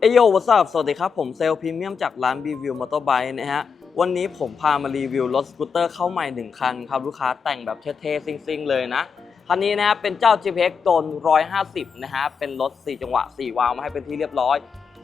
เอโยวัสดุสวัสดีครับ ผมเซลพรีเมียมจากร้าน b ีวิวมอเตอร์ไบค์นะฮะ วันนี้ผมพามารีวิวรถสกูตเตอร์เข้าใหม่หนึ่งคันครับ ลูกค้าแต่งแบบเท่ๆ ซิ่งๆ เลยนะ คันนี้นะเป็นเจ้า GPX โดน150 นะฮะ เป็นรถ 4 จังหวะ 4 วาล์วมาให้เป็นที่เรียบร้อย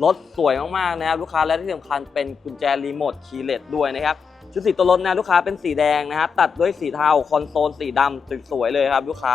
รถสวยมากๆ นะครับลูกค้าและที่สำคัญเป็นกุญแจรีโมทคีย์เลสด้วยนะครับ ชุดสีตัวรถนะลูกค้าเป็นสีแดงนะฮะตัดด้วยสีเทาคอนโซลสีดำสวยๆเลยครับลูกค้า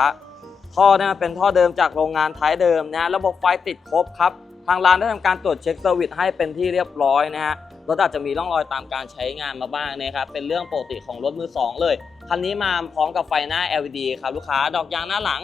ท่อเนี่ยเป็นท่อเดิมจากโรงงานท้ายเดิมนะฮะระบบไฟติดครบครับ ทางร้านได้ทำการตรวจเช็คเซอร์วิสให้เป็นที่เรียบร้อยนะฮะรถอาจจะมีร่องรอยตามการใช้งานมาบ้างนะครับเป็นเรื่องปกติของรถมือสองเลยคันนี้มาพร้อมกับไฟหน้า LED ครับลูกค้าดอกยางหน้าหลัง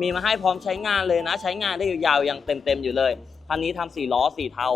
มีมาให้พร้อมใช้งานเลยนะ ใช้งานได้ยาวๆยังเต็มๆอยู่เลยคันนี้ทำสีล้อสีเทา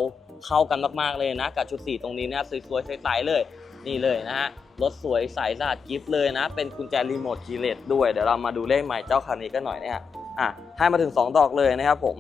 เข้ากันมากๆเลยนะกับชุดสีตรงนี้นะสวยๆใสๆเลยนี่เลยนะฮะรถสวยใสสะอาดกิฟต์เลยนะ เป็นกุญแจรีโมทคีเลสด้วย เดี๋ยวเรามาดูเลขใหม่เจ้าคันนี้กันหน่อยนะฮะอะให้มาถึง 2 ดอกเลยนะครับผม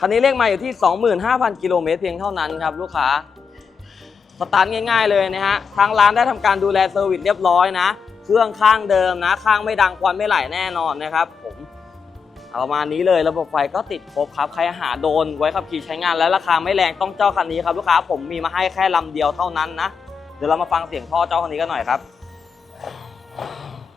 คันนี้เลขม่อยู่ที่ 25,000 กิโลเมตรเพียงเท่านั้นครับลูกค้าสตาร์ทง่ายๆเลยนะฮะ ทางร้านได้ทำการดูแลเซอร์วิสเรียบร้อยนะ เครื่องข้างเดิมนะ ข้างไม่ดังควันไม่ไหลแน่นอนนะครับผมเอาประมาณนี้เลยระบบไฟก็ติดครบครับ ใครหาโดนไว้ขับขี่ใช้งานและราคาไม่แรงต้องเจ้าคันนี้ครับลูกค้าผมมีมาให้แค่ลำเดียวเท่านั้นนะ เดี๋ยวเรามาฟังเสียงท่อเจ้าคันนี้กันหน่อยครับ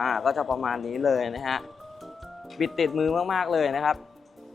อ่าก็จะประมาณนี้เลยนะฮะบิดติดมือมากๆเลยนะครับ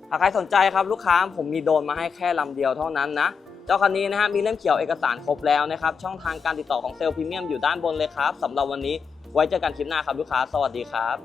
หากใครสนใจครับลูกค้าผมมีโดนมาให้แค่ลำเดียวเท่านั้นนะเจ้าคันนี้นะฮะมีเล่มเขียวเอกสารครบแล้วนะครับช่องทางการติดต่อของเซลล์พรีเมียมอยู่ด้านบนเลยครับสำหรับวันนี้ไว้เจอกันคลิปหน้าครับลูกค้าสวัสดีครับ